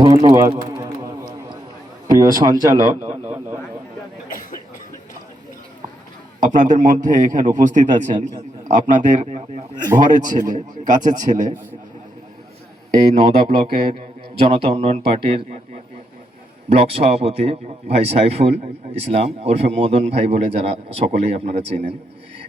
ধন্যবাদ, প্রিয় সঞ্চালক। আপনাদের মধ্যে এখানে উপস্থিত আছেন আপনাদের ঘরের ছেলে, কাছের ছেলে, এই নওদা ব্লকের জনতা উন্নয়ন পার্টির ব্লক সভাপতি ভাই সাইফুল ইসলাম ওরফে মদন ভাই বলে যারা সকলেই আপনারা চেনেন।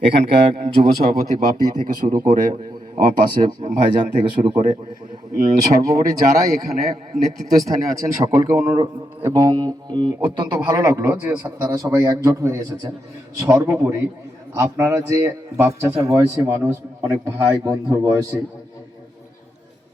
এখানকার যুব সভাপতি বাপি থেকে শুরু করে, আমার পাশে ভাইজান থেকে শুরু করে সর্বোপরি যারা এখানে নেতৃত্ব স্থানে আছেন, সকলকে অনুরোধ এবং অত্যন্ত ভালো লাগল যে তারা সবাই একজোট হয়ে এসেছেন। সর্বোপরি আপনারা যে বাপ চাচা বয়সী মানুষ, অনেক ভাই বন্ধু বয়সী,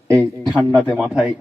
এই ঠান্ডাতে মাথায়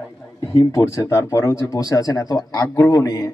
হিম পড়ছে, তারপরেও যে বসে আছেন এত আগ্রহ নিয়ে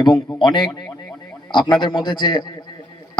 এবং অনেক আপনাদের মধ্যে যে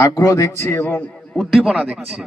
আগ্রহ দেখছি এবং উদ্দীপনা দেখছি,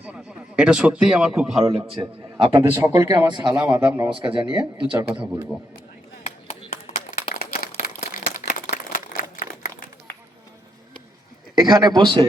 এটা সত্যিই আমার খুব ভালো লাগছে। আপনাদের সকলকে আমার সালাম, আদাব, নমস্কার জানিয়ে দু চার কথা বলব। এখানে বসে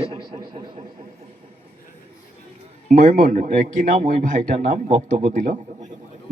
মহিমন কি নাম? ওই ভাইটার নাম বক্তব্য দিল।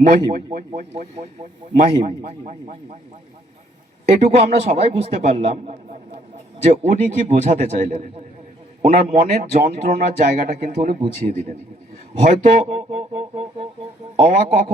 মহিম। মাহিম। এটুকু আমরা সবাই বুঝতে পারলাম যে উনি কি বোঝাতে চাইলেন। ওনার মনের যন্ত্রণার জায়গাটা কিন্তু উনি বুঝিয়ে দিলেন। হয়তো অওয়া কখ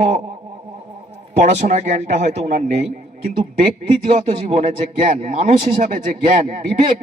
পড়াশোনার জ্ঞানটা হয়তো ওনার নেই, কিন্তু ব্যক্তিগত জীবনে যে জ্ঞান, মানুষ হিসাবে যে জ্ঞান, বিবেক,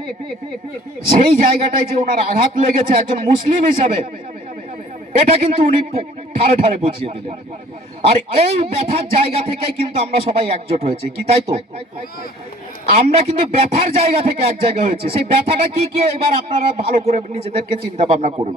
সেই জায়গাটায় যে ওনার আঘাত লেগেছে একজন মুসলিম হিসাবে, এটা কিন্তু উনি ঠারে ঠারে বুঝিয়ে দিলেন। আর এই ব্যথার জায়গা থেকে কিন্তু আমরা সবাই একজোট হয়েছে, কি তাই তো? আমরা কিন্তু ব্যথার জায়গা থেকে এক জায়গা হয়েছে, সেই ব্যথাটা কি কি এবার আপনারা ভালো করে নিজেদেরকে চিন্তা ভাবনা করুন।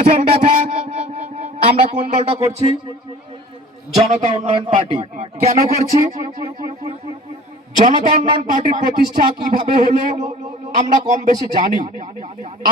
প্রথম ব্যথা আমরা কোন দলটা করছি? জনতা উন্নয়ন পার্টি। কেন করছি? জনতা উন্নয়ন পার্টির প্রতিষ্ঠা কীভাবে হলো, আমরা কম বেশি জানি।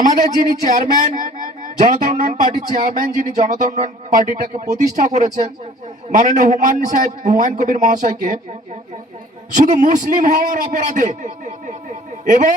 আমাদের যিনি চেয়ারম্যান, জনতা উন্নয়ন পার্টির চেয়ারম্যান যিনি জনতা উন্নয়ন পার্টিটাকে প্রতিষ্ঠা করেছেন, মাননীয় হুমায়ুন সাহেব, হুমায়ুন কবির মহাশয়কে, শুধু মুসলিম হওয়ার অপরাধে এবং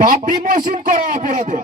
বাবরি মসজিদ করার অপরাধে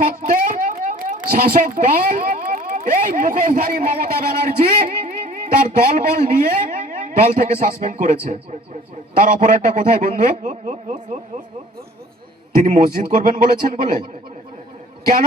সত্ত্বেও শাসক দল, এই মুখোশধারী মমতা ব্যানার্জি তার দলবল নিয়ে দল থেকে সাসপেন্ড করেছে। তার অপরাধটা কোথায় বন্ধু? তিনি মসজিদ করবেন বলেছেন বলে। কেন?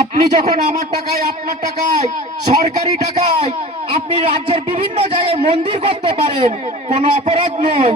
আপনি যখন আমার টাকায়, আপনার টাকায়, সরকারি টাকায়, আপনি রাজ্যের বিভিন্ন জায়গায় মন্দির করতে পারেন, কোনো অপরাধ নয়।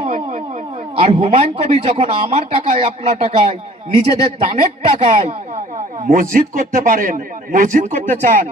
আর হুমায়ুন কবির যখন আমার টাকায়, আপনার টাকায়, নিজেদের দানের টাকায় মসজিদ করতে পারেন, মসজিদ করতে চান,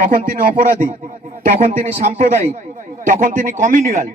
তখন তিনি অপরাধী, তখন তিনি সাম্প্রদায়িক, তখন তিনি কমিউনিয়াল।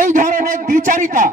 এই ধরনের দ্বিচারিতা,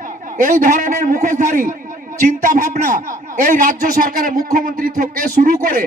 এই ধরনের মুখোশধারী চিন্তা ভাবনা এই রাজ্য সরকারের মুখ্যমন্ত্রী থেকে শুরু করে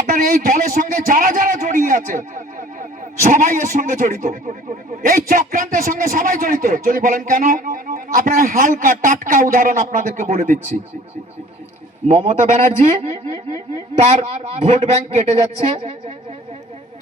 আপনার এই দলের সঙ্গে যারা যারা জড়িয়ে আছে সবাই এর সঙ্গে জড়িত। এই চক্রান্তের সঙ্গে সবাই জড়িত। যদি বলেন কেন? আপনার হালকা, টাটকা উদাহরণ আপনাদেরকে বলে দিচ্ছি। মমতা ব্যানার্জি তার ভোট ব্যাংক কেটে যাচ্ছে।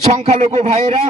সংখ্যালঘু ভাইয়েরা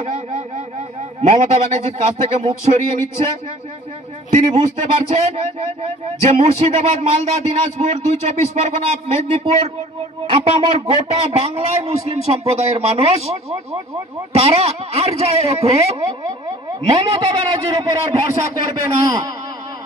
মমতা ব্যানার্জির কাছ থেকে মুখ সরিয়ে নিচ্ছে। তিনি বুঝতে পারছেন যে মুর্শিদাবাদ, মালদা, দিনাজপুর, দুই চব্বিশ পরগনা, মেদিনীপুর আপামর গোটা বাংলায় মুসলিম সম্প্রদায়ের মানুষ, তারা আর যাই হোক মমতা ব্যানার্জির উপর আর ভরসা করবে না।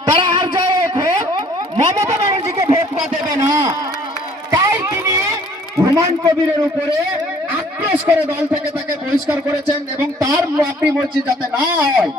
তারা আর যাই হোক মমতা ব্যানার্জিকে ভোটটা দেবে না। তাই তিনি হুমায়ুন কবিরের উপরে আক্রোশ করে দল থেকে তাকে বহিষ্কার করেছেন এবং তার বাবরি মসজিদ যাতে না হয়,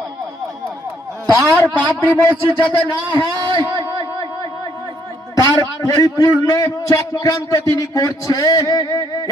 তার বাবরি মসজিদ যাতে না হয় তার পরিপূর্ণ চক্রান্ত তিনি করছেন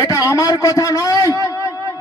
এটা আমার কথা নয়।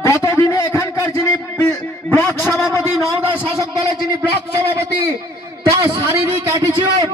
গত দিনে এখানকার যিনি ব্লক সভাপতি, নওদা শাসক দলের যিনি ব্লক সভাপতি, তার শারীরিক অ্যাটিচিউড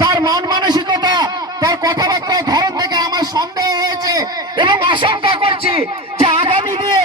তার মন মানসিকতা, তার কথাবার্তার ধরন থেকে আমার সন্দেহ হয়েছে এবং আশঙ্কা করছি যে আগামী দিনে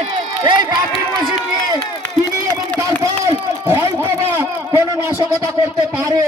এই বাবরি মসজিদ নিয়ে তিনি এবং তার দল হয়তো বা কোনো নাশকতা করতে পারে।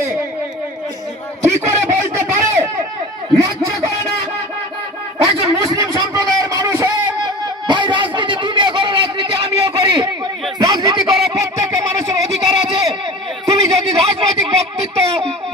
রাজনৈতিক বক্তৃত্ব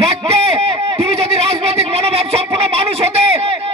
রাখতে তুমি যদি রাজনৈতিক মনোভাব সম্পূর্ণ মানুষ হতে,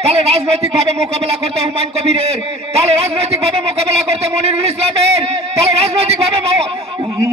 তাহলে রাজনৈতিক ভাবে মোকাবেলা করতে হুমায়ুন কবিরের, তাহলে রাজনৈতিক ভাবে মোকাবেলা করতে মনিরুল ইসলামের, তাহলে রাজনৈতিক ভাবে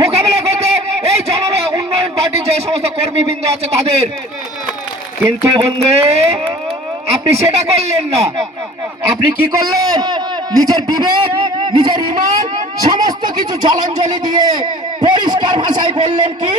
মোকাবেলা করতে এই জন উন্নয়ন পার্টির যে সমস্ত কর্মীবৃন্দ আছে তাদের। কিন্তু বন্ধু, আপনি সেটা করলেন না। আপনি কি করলেন? নিজের বিবেক, নিজের ইমান, সমস্ত কিছু জলাঞ্জলি দিয়ে পরিষ্কার ভাষায় বললেন কি?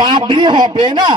বাবরি হবে না।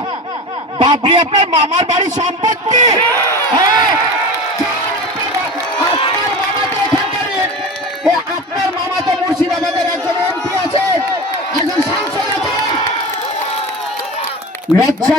বাবরি আপনার মামার বাড়ির সম্পত্তি। হ্যাঁ? আপনার মামা তো মুর্শিদাবাদের একজন এমপি আছে, একজন সাংসদ আছে।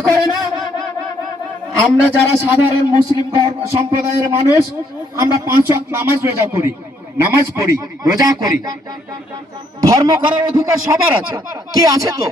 করে না? আমরা যারা সাধারণ মুসলিম সম্প্রদায়ের মানুষ, আমরা পাঁচ নামাজ রোজা করি। নামাজ পড়ি, রোজা করি। ধর্ম করার অধিকার সবার আছে। কি আছে তো?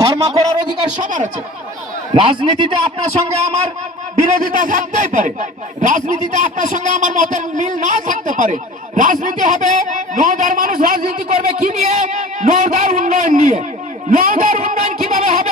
ধর্ম করার অধিকার সবার আছে। রাজনীতিতে আপনার সঙ্গে আমার বিরোধিতা থাকতেই পারে। রাজনীতিতে আপনার সঙ্গে আমার মতের মিল না থাকতে পারে। রাজনীতি হবে নওদার মানুষ রাজনীতি করবে কি নিয়ে? নওদার উন্নয়ন নিয়ে। নওদার উন্নয়ন কীভাবে হবে?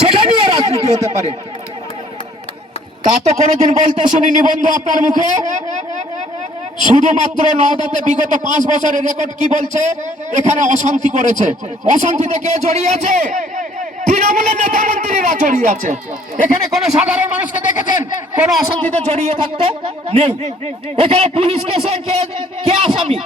সেটা নিয়ে রাজনীতি হতে পারে। তা তো কোনোদিন বলতে শুনি বন্ধু আপনার মুখে। শুধুমাত্র নওদাতে বিগত পাঁচ বছরের রেকর্ড কি বলছে? এখানে অশান্তি করেছে। অশান্তিতে কে জড়িয়ে আছে তৃণমূলের নেতা মন্ত্রীরা জড়িয়ে আছে এখানে কোন সাধারণ মানুষকে দেখেছেন? কোন অশান্তিতে জড়িয়ে থাকতে? নেই। এখানে পুলিশ কেসে কে কে আসামি?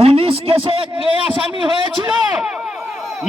পুলিশ কেসে কে আসামি হয়েছিল?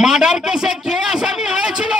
মার্ডার কেসে কে আসামি হয়েছিল?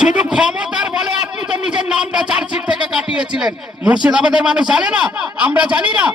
শুধু ক্ষমতার বলে আপনি তো নিজের নামটা চার্জশিট থেকে কাটিয়েছিলেন। মুর্শিদাবাদের মানুষ জানে না, আমরা জানি না।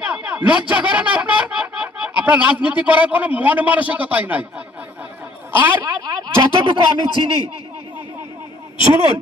লজ্জা করে না আপনার? আপনার রাজনীতি করার কোনো মন মানসিকতাই নাই। আর যতটুকু আমি চিনি, শুনুন,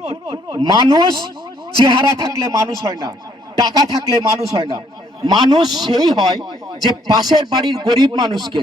মানুষ চেহারা থাকলে মানুষ হয় না, টাকা থাকলে মানুষ হয় না। মানুষ সেই হয় যে পাশের বাড়ির গরিব মানুষকে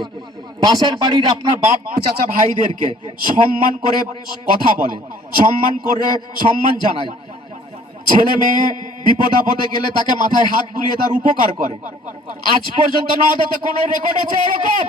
পাশের বাড়ির আপনার বাপ, চাচা ভাইদেরকে সম্মান করে কথা বলে, সম্মান করে সম্মান জানায়। ছেলে মেয়ে বিপদ আপদে গেলে তাকে মাথায় হাত বুলিয়ে তার উপকার করে। আজ পর্যন্ত নওদাতে কোন রেকর্ড আছে এরকম?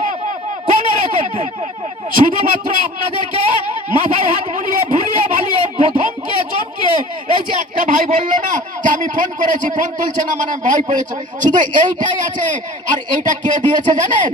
কোন রেকর্ড নেই শুধুমাত্র আপনাদেরকে মাথায় হাত বুলিয়ে, ভুলিয়ে ভালিয়ে ধমকিয়ে, চমকিয়ে এই যে একটা ভাই বলল না যে আমি ফোন করেছি, ফোন তুলছে না মানে ভয় পড়েছে শুধু এইটাই আছে। আর এইটা কে দিয়েছে জানেন?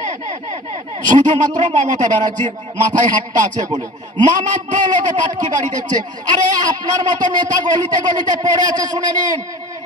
শুধুমাত্র মমতা ব্যানার্জির মাথায় হাতটা আছে বলে। মামার দৌলতে পাটকি বাড়ি দেখছে। আরে আপনার মতো নেতা গলিতে গলিতে পড়ে আছে, শুনে নিন।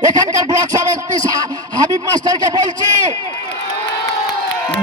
এখানকার ব্লক সভাপতি হাবিব মাস্টারকে বলছি।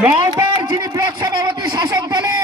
নওদার যিনি ব্লক সভাপতি, শাসক দলে,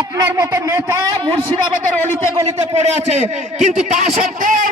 আপনার মতো নেতা মুর্শিদাবাদের অলিতে গলিতে পড়ে আছে। কিন্তু তা সত্ত্বেও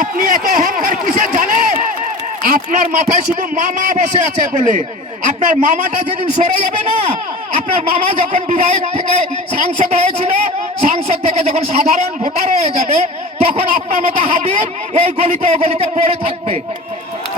আপনি এত অহংকার কিসের জানেন? আপনার মাথায় শুধু মামা বসে আছে বলে। আপনার মামাটা যেদিন সরে যাবে না, আপনার মামা যখন বিধায়ক থেকে সাংসদ হয়েছিল, সাংসদ থেকে যখন সাধারণ ভোটার হয়ে যাবে, তখন আপনার মতো হাবিব এই গলিতে ও গলিতে পড়ে থাকবে।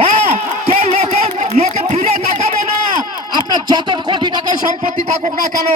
হ্যাঁ কেউ লোকে লোকে ফিরে তাকাবে না আপনার যত কোটি টাকার সম্পত্তি থাকুক না কেন,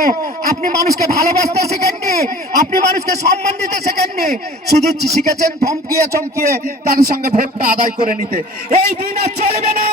আপনি মানুষকে ভালোবাসতে শেখেননি, আপনি মানুষকে সম্মান দিতে শেখেননি। শুধু শিখেছেন ধমকিয়ে চমকিয়ে তার সঙ্গে ভোটটা আদায় করে নিতে। এই দিন আর চলবে না,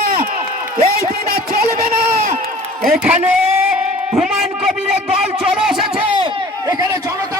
এই দিন আর চলবে না। এখানে হুমায়ুন কবিরের দল চলে এসেছে, এখানে জনতা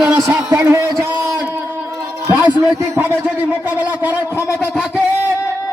আপনারা সাবধান হয়ে যান। রাজনৈতিক ভাবে যদি মোকাবেলা করার ক্ষমতা থাকে,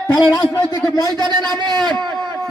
তাহলে রাজনৈতিক ময়দানে নামেন।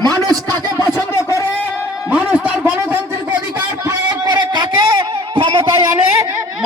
মানুষ কাকে পছন্দ করে? মানুষ তার গণতান্ত্রিক অধিকার প্রয়োগ করে কাকে? ক্ষমতায় আনে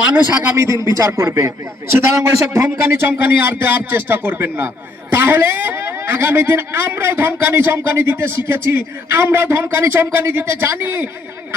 মানুষ আগামী দিন বিচার করবে। সুতরাং ওইসব ধমকানি চমকানি আর দেওয়ার চেষ্টা করবেন না। তাহলে আগামী দিন আমরাও ধমকানি চমকানি দিতে শিখেছি, আমরাও ধমকানি চমকানি দিতে জানি।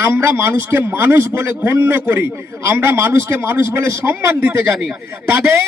আমরা মানুষকে মানুষ বলে গণ্য করি, আমরা মানুষকে মানুষ বলে সম্মান দিতে জানি, তাদের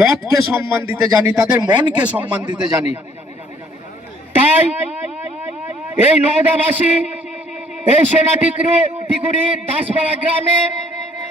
মতকে সম্মান দিতে জানি, তাদের মনকে সম্মান দিতে জানি। তাই এই নওদাবাসী এই সোনা টিকরু, টিকুরি দাসপাড়া গ্রামে,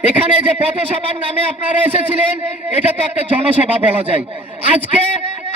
এখানে যে পথসভার নামে আপনারা এসেছিলেন, এটা তো একটা জনসভা বলা যায়। আজকে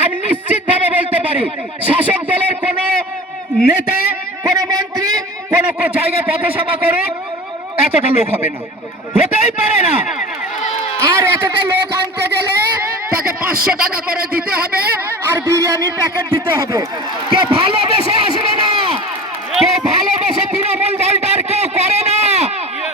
আমি নিশ্চিত ভাবে বলতে পারি, শাসক দলের কোন নেতা, কোন মন্ত্রী, কোন জায়গায় পথসভা করুক, এতটা লোক হবে না। হতেই পারে না। আর এতটা লোক আনতে গেলে তাকে পাঁচশো টাকা করে দিতে হবে আর বিরিয়ানির প্যাকেট দিতে হবে। কে ভালোবেসে আসবে না। কেউ ভালোবেসে তৃণমূল দলটা আর কেউ করে না।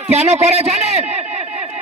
কেন করে জানেন?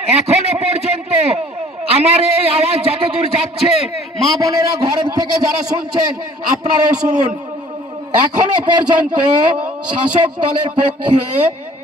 এখনও পর্যন্ত আমার এই আওয়াজ যতদূর যাচ্ছে, মা বোনেরা ঘরের থেকে যারা শুনছেন, আপনারাও শুনুন। এখনও পর্যন্ত শাসক দলের পক্ষে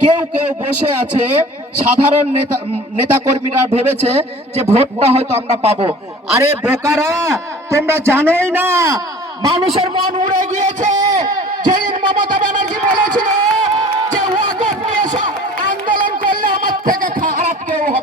কেউ কেউ বসে আছে। সাধারণ নেতা, নেতাকর্মীরা ভেবেছে যে ভোটটা হয়তো আমরা পাবো। আরে বোকারা, তোমরা জানোই না, মানুষের মন উড়ে গিয়েছে।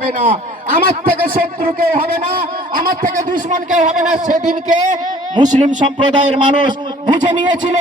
হবে না। আমার থেকে শত্রু কেউ হবে না, আমার থেকে দুশ্মন কেউ হবে না। সেদিনকে মুসলিম সম্প্রদায়ের মানুষ বুঝে নিয়েছিল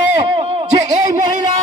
যে এই মহিলা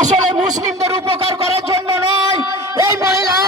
আসলে মুসলিমদের উপকার করার জন্য নয়। এই মহিলা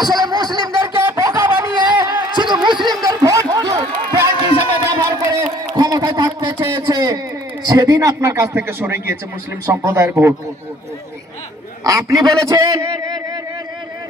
আসলে মুসলিমদেরকে বোকা বানিয়ে শুধু মুসলিমদের ভোট হিসেবে ব্যবহার করে ক্ষমতায় থাকতে চেয়েছে। সেদিন আপনার কাছ থেকে সরে গিয়েছে মুসলিম সম্প্রদায়ের ভোট। আপনি বলেছেন,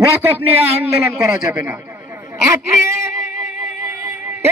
ওয়াকফ নিয়ে আন্দোলন করা যাবে না। আপনি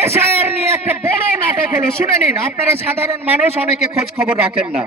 এসআইআর নিয়ে একটা বড় নাটক হলো, শুনে নিন, আপনারা সাধারণ মানুষ, অনেকে খোঁজ খবর রাখেন না।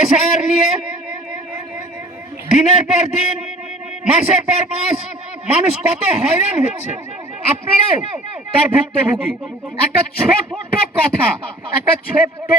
এসআইআর নিয়ে দিনের পর দিন, মাসের পর মাস, মানুষ কত হয়রান হচ্ছে। আপনারাও তার ভুক্তভোগী। একটা ছোট্ট কথা, একটা ছোট্ট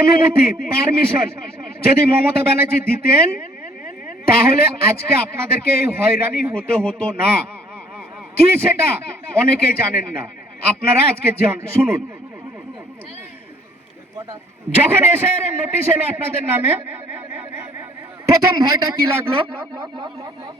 অনুমতি, পারমিশন যদি মমতা ব্যানার্জি দিতেন তাহলে আজকে আপনাদেরকে এই হয়রানি হতে হতো না। কি সেটা? অনেকেই জানেন না। আপনারা আজকে শুনুন। যখন এসে নোটিশ এলো আপনাদের নামে, প্রথম ভয়টা কি লাগল?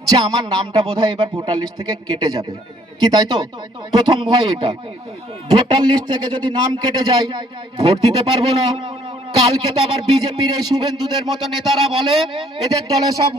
যে আমার নামটা বোধহয় এবার ভোটার লিস্ট থেকে কেটে যাবে। কি তাই তো? প্রথম ভয় এটা। ভোটার লিস্ট থেকে যদি নাম কেটে যায়, ভোট দিতে পারব না। কালকে তো আবার বিজেপির এই শুভেন্দুদের মতো নেতারা বলে, এদের দলে সব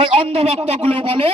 ওই অন্ধভক্তগুলো বলে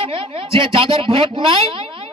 যে যাদের ভোট নাই,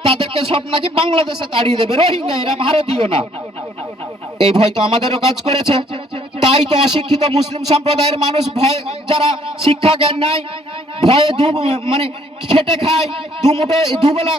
তাদেরকে সব নাকি বাংলাদেশে তাড়িয়ে দেবে। রোহিঙ্গা এরা ভারতীয় না। এই ভয় তো আমাদেরও কাজ করেছে। তাই তো অশিক্ষিত মুসলিম সম্প্রদায়ের মানুষ ভয়, যারা শিক্ষা জ্ঞান নাই, ভয়ে দু মানে খেটে খায় দুমুঠো দুবেলা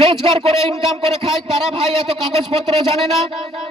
রোজগার করে ইনকাম করে খায়, তারা ভাই এত কাগজপত্র জানে না।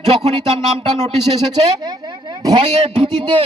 যখনই তার নামটা নোটিশ এসেছে, ভয়ে ভীতিতে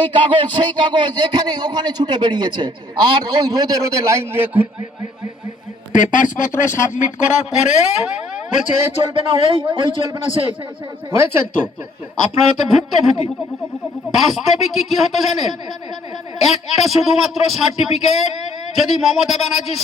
এই কাগজ, সেই কাগজ এখানে, ওখানে ছুটে বেরিয়েছে। আর ওই রোদে রোদে লাইন দিয়ে পেপারস পত্র সাবমিট করার পরেও বলছে এ চলবে না, ওই ওই চলবে না হয়েছেন তো? আপনারা তো ভুক্তভোগী। কি হতো জানেন? একটা শুধুমাত্র সার্টিফিকেট যদি মমতা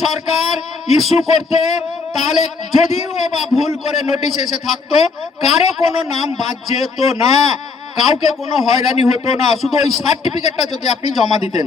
সরকার ইস্যু তাহলে যদিও বা ভুল করে নোটিশ এসে থাকতো, কারও কোনো নাম বাদ যেত না। কাউকে কোনো হয়রানি হতো না। শুধু ওই সার্টিফিকেটটা যদি আপনি জমা দিতেন,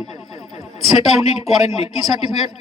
সেটা উনি করেননি। কি সার্টিফিকেট?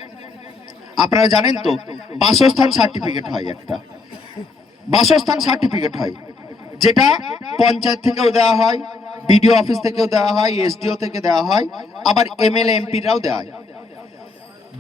আপনারা জানেন তো? বাসস্থান সার্টিফিকেট হয় একটা। বাসস্থান সার্টিফিকেট হয়, যেটা পঞ্চায়েত থেকেও দেওয়া হয় বিডিও অফিস থেকেও দেওয়া হয় এসডিও থেকে দেওয়া হয়, আবার এমএলএ এমপিরাও দেওয়া হয়।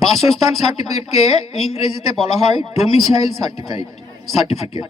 বাসস্থান সার্টিফিকেটকে ইংরেজিতে বলা হয় ডোমিসাইল সার্টিফিকেট সার্টিফিকেট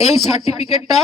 এই সার্টিফিকেটটা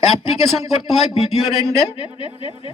অ্যাপ্লিকেশন করতে হয় বিডিওর এন্ডে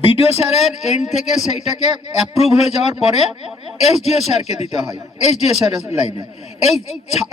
বিডিও স্যারের এন্ড থেকে সেইটাকে অ্যাপ্রুভ হয়ে যাওয়ার পরে এসডিও স্যারকে দিতে হয় এসডিও স্যারের লাইনে এই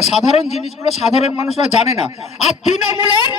সাধারণ জিনিসগুলো সাধারণ মানুষরা জানে না। আর তৃণমূলের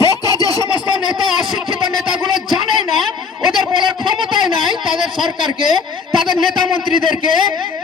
বোকা যে সমস্ত নেতা, অশিক্ষিত নেতাগুলো জানে না, ওদের বলার ক্ষমতাই নাই তাদের সরকারকে, তাদের নেতা মন্ত্রীদেরকে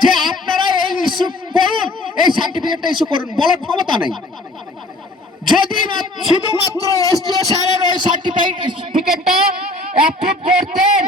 যে আপনারা এই ইস্যু করুন, এই সার্টিফিকেটটা ইস্যু করুন, বলার ক্ষমতা নাই যদি মা- শুধুমাত্র এসডিও স্যারের ওই অ্যাপ্রুভ করতেন।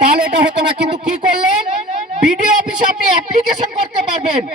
তাহলে এটা হতো না। কিন্তু কি করলেন? অফিসে আপনি অ্যাপ্লিকেশন করতে পারবেন।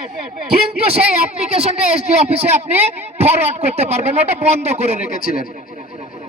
কিন্তু সেই অ্যাপ্লিকেশনটা অফিসে আপনি করতে পারবেন। ওটা বন্ধ করে রেখেছিলেন।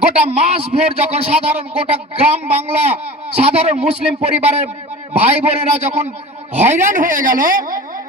গোটা মাস যখন সাধারণ গোটা গ্রাম বাংলা, সাধারণ মুসলিম পরিবারের ভাই বোনেরা যখন হয়রান হয়ে গেল,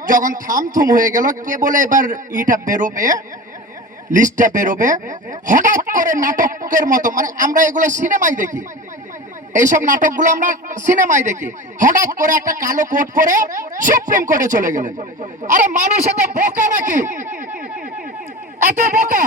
যখন থামথুম হয়ে গেল কে বলে এবার এটা বেরোবে। লিস্টটা বেরোবে। হঠাৎ করে নাটকের মতো মানে আমরা এগুলো সিনেমায় দেখি। এইসব নাটকগুলো আমরা সিনেমায় দেখি। হঠাৎ করে একটা কালো কোট করে সুপ্রিম কোর্টে চলে গেলেন। আরে মানুষ এত বোকা নাকি? এত বোকা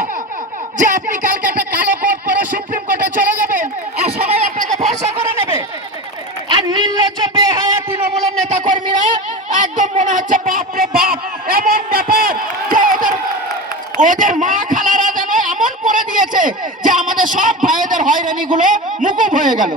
যে আপনি কালকে একটা কালো কোট পরে সুপ্রিম কোর্টে চলে যাবেন আর সবাই আপনাকে ভরসা করে নেবে। আর নির্লজ্জ, বেহায়া তৃণমূলের নেতা কর্মীরা একদম মনে হচ্ছে বাপ রে বাপ, এমন ব্যাপার। যে ওদের ওদের মা খালারা যেন এমন করে দিয়েছে যে আমাদের সব ভাইদের হয়রানি গুলো মুকুব হয়ে গেল।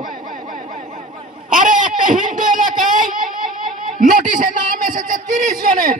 আরে একটা হিন্দু এলাকায় নোটিশে নাম এসেছে তিরিশ জনের।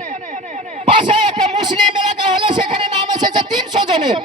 পাশে একটা মুসলিম এলাকা হলে সেখানে নাম এসেছে তিনশো জনের।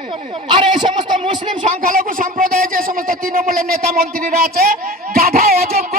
আর এই সমস্ত মুসলিম সংখ্যালঘু সম্প্রদায়ে যে সমস্ত তৃণমূলের নেতা মন্ত্রীরা আছে, গাধা, অযোগ্য,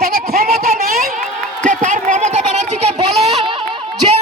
তাদের ক্ষমতা নেই যে তার মমতা ব্যানার্জিকে বলা যে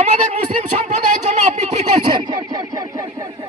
আমাদের মুসলিম সম্প্রদায়ের জন্য আপনি কি করছেন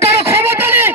কারও ক্ষমতা নেই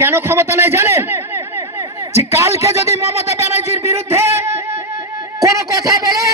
কেন ক্ষমতা নেই জানেন? যে কালকে যদি মমতা ব্যানার্জির বিরুদ্ধে কোনো কথা বলে,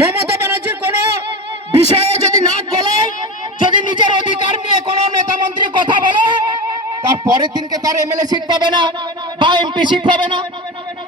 মমতা ব্যানার্জির কোনো বিষয়ে যদি নাক গলায়, যদি নিজের অধিকার নিয়ে কোনো নেতা মন্ত্রী কথা বলে তার পরের দিনকে তার এমএলএ সিট পাবে না বা এমপি সিট পাবে না।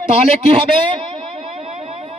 তাহলে কি হবে?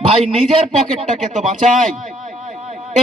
ভাই, নিজের পকেটটাকে তো বাঁচাই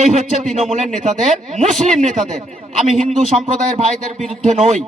এই হচ্ছে তৃণমূলের নেতাদের, মুসলিম নেতাদের। আমি হিন্দু সম্প্রদায়ের ভাইদের বিরুদ্ধে নই।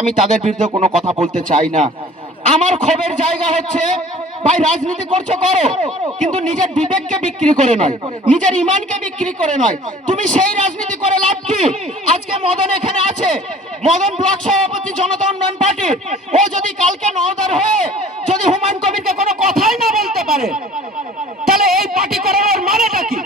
আমি তাদের বিরুদ্ধে কোনো কথা বলতে চাই না। আমার ক্ষোভের জায়গা হচ্ছে, ভাই, রাজনীতি করছ, করো। কিন্তু নিজের বিবেককে বিক্রি করে নয়। নিজের ইমানকে বিক্রি করে নয়। তুমি সেই রাজনীতি করে লাভ কি? আজকে মদন এখানে আছে। মদন ব্লক সভাপতি জনতা উন্নয়ন পার্টির ও যদি কালকে নওদার হয়ে যদি হুমায়ুন কবিরকে কোনো কথাই না বলতে পারে, তাহলে এই পার্টি করার মানেটা কি?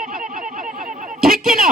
ঠিক কিনা?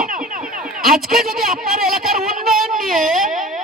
আজকে যদি আপনার এলাকার উন্নয়ন নিয়ে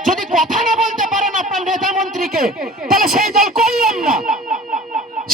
যদি কথা না বলতে পারেন আপনার নেতা মন্ত্রীকে তাহলে সেই দল করলাম না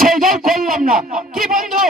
সেই দল করলাম না। কি বন্ধু?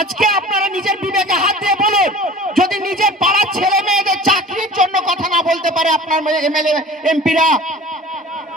আজকে আপনারা নিজের বিবেকে হাত দিয়ে বলুন, যদি নিজের পাড়ার ছেলে মেয়েদের চাকরির জন্য কথা না বলতে পারে আপনার এমএলএ, এমপিরা?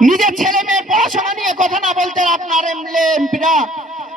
নিজের ছেলে মেয়ের পড়াশোনা নিয়ে কথা না বলতে আপনার এমএলএ, এমপিরা?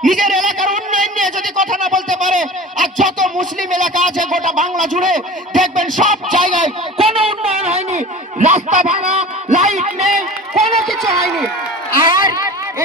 নিজের এলাকার উন্নয়ন নিয়ে যদি কথা না বলতে পারে, আর যত মুসলিম এলাকা আছে গোটা বাংলা জুড়ে, দেখবেন সব জায়গায় কোনো উন্নয়ন হয়নি রাস্তা ভাঙা লাইট নেই কোনো কিছু হয়নি আর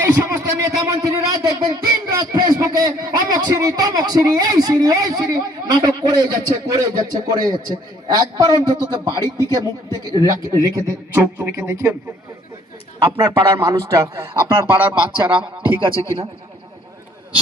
এই সমস্ত নেতা মন্ত্রীরা দেখবেন, দিন রাত ফেসবুকে অমুক তমুক এই ওই নাটক করে যাচ্ছে করে যাচ্ছে করে যাচ্ছে। একবার অন্তত বাড়ির দিকে মুখ থেকে রেখে চোখ রেখে দেখেন আপনার পাড়ার মানুষটা, আপনার পাড়ার বাচ্চারা ঠিক আছে কিনা?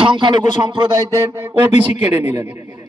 সংখ্যালঘু সম্প্রদায়দের ওবিসি কেড়ে নিলেন।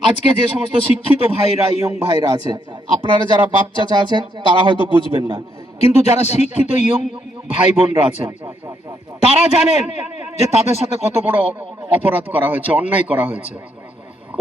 আজকে যে সমস্ত শিক্ষিত ভাইরা, ইয়ং ভাইরা আছে, আপনারা যারা বাপ চাচা আছেন, তারা হয়তো বুঝবেন না। কিন্তু যারা শিক্ষিত ইয়ং ভাই বোনরা আছেন, তারা জানেন যে তাদের সাথে কত বড় অপরাধ করা হয়েছে, অন্যায় করা হয়েছে।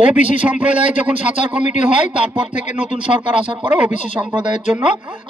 ওবিসি সম্প্রদায় যখন সাচার কমিটি হয়, তারপর থেকে নতুন সরকার আসার পরে ওবিসি সম্প্রদায়ের জন্য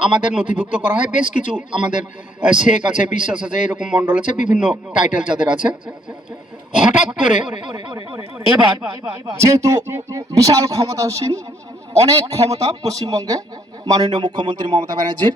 আমাদের নথিভুক্ত করা হয়। বেশ কিছু আমাদের শেখ আছে, বিশ্বাস আছে, এরকম মন্ডল আছে, বিভিন্ন টাইটেল যাদের আছে। হঠাৎ করে এবার যেহেতু বিশাল ক্ষমতাসীন অনেক ক্ষমতা পশ্চিমবঙ্গে মাননীয় মুখ্যমন্ত্রী মমতা ব্যানার্জির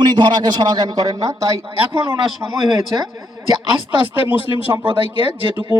উনি ধরাকে সরাগান করেন না। তাই এখন ওনার সময় হয়েছে যে আস্তে আস্তে মুসলিম সম্প্রদায়কে যেটুকু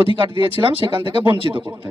অধিকার দিয়েছিলাম সেখান থেকে বঞ্চিত করতে।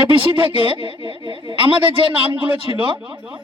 ওবিসি থেকে আমাদের যে নামগুলো ছিল,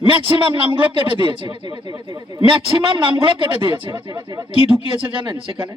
ম্যাক্সিমাম নামগুলো কেটে দিয়েছে। ম্যাক্সিমাম নামগুলো কেটে দিয়েছে। কি ঢুকিয়েছে জানেন সেখানে?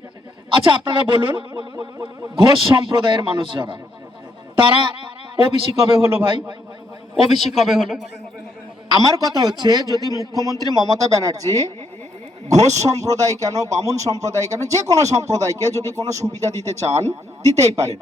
আচ্ছা আপনারা বলুন, ঘোষ সম্প্রদায়ের মানুষ যারা, তারা ওবিসি কবে হলো ভাই? ওবিসি কবে হলো? আমার কথা হচ্ছে, যদি মুখ্যমন্ত্রী মমতা ব্যানার্জি ঘোষ সম্প্রদায় কেন, বামুন সম্প্রদায় কেন, যে কোনো সম্প্রদায়কে যদি কোনো সুবিধা দিতে চান, দিতেই পারেন।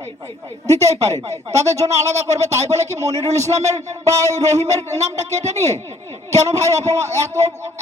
দিতেই পারেন। তাদের জন্য আলাদা করবে, তাই বলে কি মনিরুল ইসলামের বা ওই রহিমের নামটা কেটে নিয়ে? কেন ভাই এত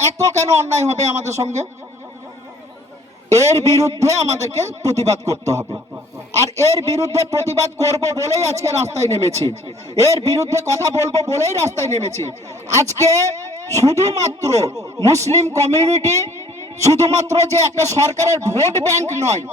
এত কেন অন্যায় হবে আমাদের সঙ্গে? এর বিরুদ্ধে আমাদেরকে প্রতিবাদ করতে হবে। আর এর বিরুদ্ধে প্রতিবাদ করব বলেই আজকে রাস্তায় নেমেছি। এর বিরুদ্ধে কথা বলব বলেই রাস্তায় নেমেছি। আজকে শুধুমাত্র মুসলিম কমিউনিটি, শুধুমাত্র যে একটা সরকারের ভোট ব্যাংক নয়,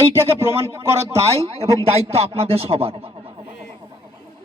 এইটাকে প্রমাণ করার দায় এবং দায়িত্ব আপনাদের সবার।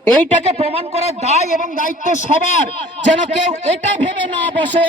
এইটাকে প্রমাণ করার দায় এবং দায়িত্ব সবার, যেন কেউ এটা ভেবে না বসে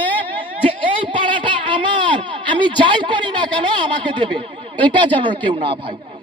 যে এই পাড়াটা আমার, আমি যাই করি না কেন আমাকে দেবে। এটা যেন কেউ না ভাই